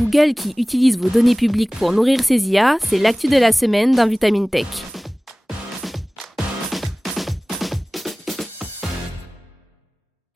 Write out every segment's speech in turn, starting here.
Google qui utilise vos données publiques pour nourrir ses IA, c'est l'actu de la semaine dans Vitamine Tech.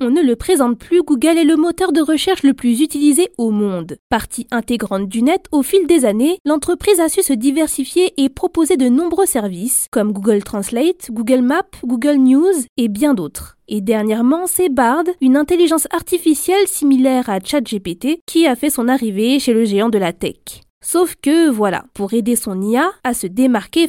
On ne le présente plus, Google est le moteur de recherche le plus utilisé au monde. Partie intégrante du net, au fil des années, l'entreprise a su se diversifier et proposer de nombreux services, comme Google Translate, Google Maps, Google News et bien d'autres. Et dernièrement, c'est Bard, une intelligence artificielle similaire à ChatGPT, qui a fait son arrivée chez le géant de la tech. Sauf que voilà, pour aider son IA à se démarquer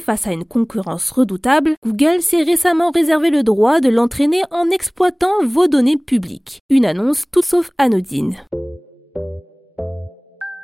face à une concurrence redoutable, Google s'est récemment réservé le droit de l'entraîner en exploitant vos données publiques. Une annonce tout sauf anodine.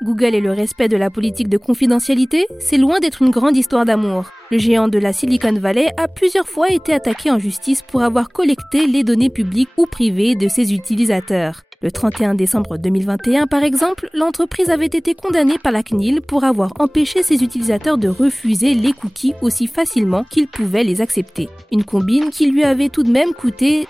Google et le respect de la politique de confidentialité, c'est loin d'être une grande histoire d'amour. Le géant de la Silicon Valley a plusieurs fois été attaqué en justice pour avoir collecté les données publiques ou privées de ses utilisateurs. Le 31 décembre 2021, par exemple, l'entreprise avait été condamnée par la CNIL pour avoir empêché ses utilisateurs de refuser les cookies aussi facilement qu'ils pouvaient les accepter. Une combine qui lui avait tout de même coûté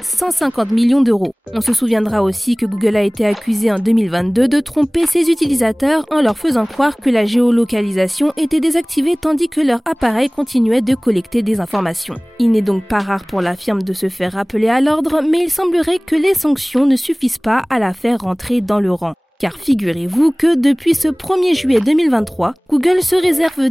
150 millions d'euros. On se souviendra aussi que Google a été accusé en 2022 de tromper ses utilisateurs en leur faisant croire que la géolocalisation était désactivée tandis que leur appareil continuait de collecter des informations. Il n'est donc pas rare pour la firme de se faire rappeler à l'ordre, mais il semblerait que les sanctions ne suffisent pas à la faire rentrer dans le rang. Car figurez-vous que depuis ce 1er juillet 2023, Google se réserve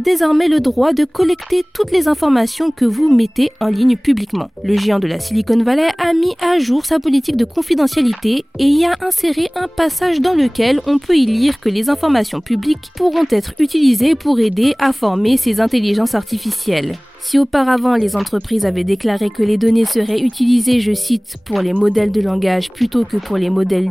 désormais le droit de collecter toutes les informations que vous mettez en ligne publiquement. Le géant de la Silicon Valley a mis à jour sa politique de confidentialité et y a inséré un passage dans lequel on peut y lire que les informations publiques pourront être utilisées pour aider à former ces intelligences artificielles. Si auparavant les entreprises avaient déclaré que les données seraient utilisées, je cite, pour les modèles de langage plutôt que pour les modèles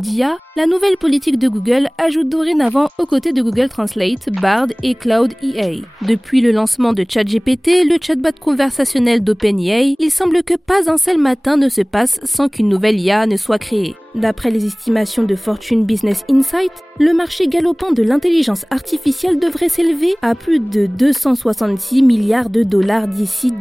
d'IA, la nouvelle politique de Google ajoute dorénavant aux côtés de Google Translate, Bard et Cloud EA. Depuis le lancement de ChatGPT, le chatbot conversationnel d'OpenEA, il semble que pas un seul matin ne se passe sans qu'une nouvelle IA ne soit créée. D'après les estimations de Fortune Business Insight, le marché galopant de l'intelligence artificielle devrait s'élever à plus de 266 milliards de dollars d'ici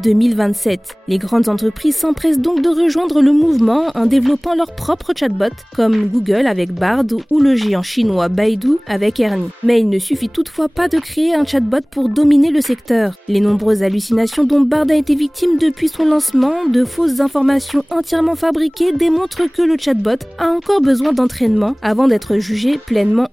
2027. Les grandes entreprises s'empressent donc de rejoindre le mouvement en développant leurs propres chatbots, comme Google avec Bard ou le géant chinois Baidu avec Ernie. Mais il ne suffit toutefois pas de créer un chatbot pour dominer le secteur. Les nombreuses hallucinations dont Bard a été victime depuis son lancement, de fausses informations entièrement fabriquées, démontrent que le chatbot a encore besoin d'entraînement avant d'être jugé pleinement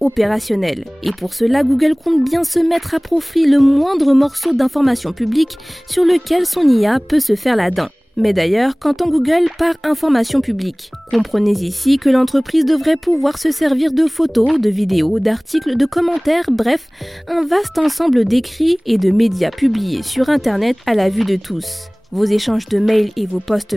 opérationnel. Et pour cela, Google compte bien se mettre à profit le moindre morceau d'information publique sur lequel son IA peut se faire la dent. Mais d'ailleurs, qu'entend Google par information publique Comprenez ici que l'entreprise devrait pouvoir se servir de photos, de vidéos, d'articles, de commentaires, bref, un vaste ensemble d'écrits et de médias publiés sur Internet à la vue de tous. Vos échanges de mails et vos posts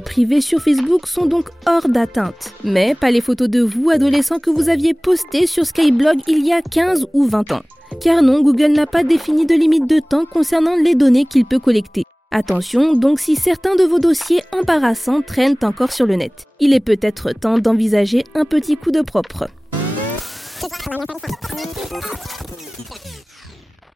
privés sur Facebook sont donc hors d'atteinte. Mais pas les photos de vous, adolescents, que vous aviez postées sur Skyblog il y a 15 ou 20 ans. Car non, Google n'a pas défini de limite de temps concernant les données qu'il peut collecter. Attention donc si certains de vos dossiers embarrassants traînent encore sur le net. Il est peut-être temps d'envisager un petit coup de propre.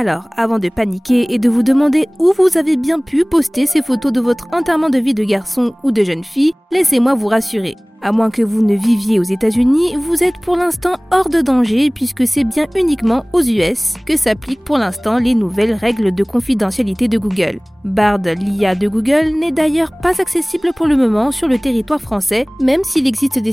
Alors, avant de paniquer et de vous demander où vous avez bien pu poster ces photos de votre enterrement de vie de garçon ou de jeune fille, laissez-moi vous rassurer. À moins que vous ne viviez aux États-Unis, vous êtes pour l'instant hors de danger puisque c'est bien uniquement aux US que s'appliquent pour l'instant les nouvelles règles de confidentialité de Google. Bard, l'IA de Google, n'est d'ailleurs pas accessible pour le moment sur le territoire français, même s'il existe des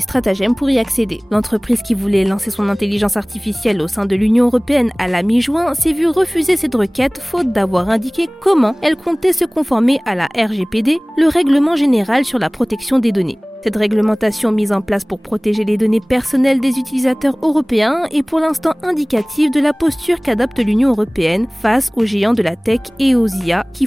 stratagèmes pour y accéder. L'entreprise qui voulait lancer son intelligence artificielle au sein de l'Union européenne à la mi-juin s'est vue refuser cette requête faute d'avoir indiqué comment elle comptait se conformer à la RGPD, le règlement général sur la protection des données. Cette réglementation mise en place pour protéger les données personnelles des utilisateurs européens est pour l'instant indicative de la posture qu'adopte l'Union européenne face aux géants de la tech et aux IA qui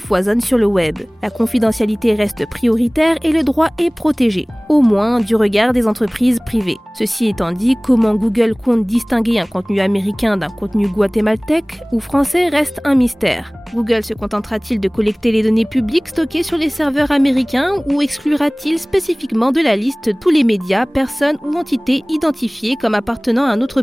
foisonnent sur le web. La confidentialité reste prioritaire et le droit est protégé, au moins du regard des entreprises privées. Ceci étant dit, comment Google compte distinguer un contenu américain d'un contenu guatémaltèque ou français reste un mystère. Google se contentera-t-il de collecter les données publiques stockées sur les serveurs américains ou exclura-t-il spécifiquement de la liste tous les médias, personnes ou entités identifiées comme appartenant à un autre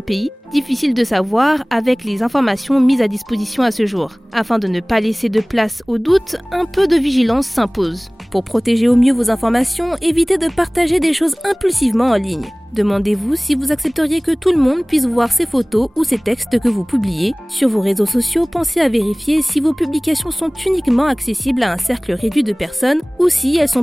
pays Difficile de savoir avec les informations mises à disposition à ce jour. Afin de ne pas laisser de place au doute, un peu de vigilance s'impose. Pour protéger au mieux vos informations, évitez de partager des choses impulsivement en ligne. Demandez-vous si vous accepteriez que tout le monde puisse voir ces photos ou ces textes que vous publiez. Sur vos réseaux sociaux, pensez à vérifier si vos publications sont uniquement accessibles à un cercle réduit de personnes ou si elles sont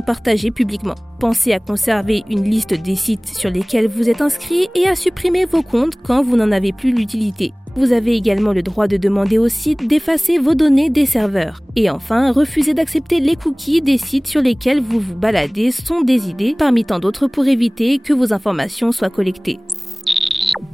partagées publiquement. Pensez à conserver une liste des sites sur lesquels vous êtes inscrit et à supprimer vos comptes quand vous n'en avez plus l'utilité. Vous avez également le droit de demander au site d'effacer vos données des serveurs. Et enfin, refusez d'accepter les cookies des sites sur lesquels vous vous baladez sont des idées parmi tant d'autres pour éviter que vos informations soient collectées.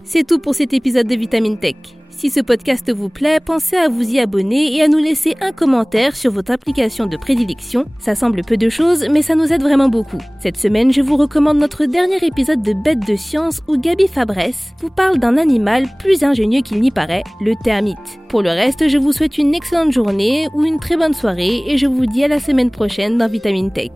C'est tout pour cet épisode de Vitamine Tech. Si ce podcast vous plaît, pensez à vous y abonner et à nous laisser un commentaire sur votre application de prédilection. Ça semble peu de choses, mais ça nous aide vraiment beaucoup. Cette semaine, je vous recommande notre dernier épisode de Bête de science où Gabi Fabresse vous parle d'un animal plus ingénieux qu'il n'y paraît, le termite. Pour le reste, je vous souhaite une excellente journée ou une très bonne soirée et je vous dis à la semaine prochaine dans Vitamine Tech.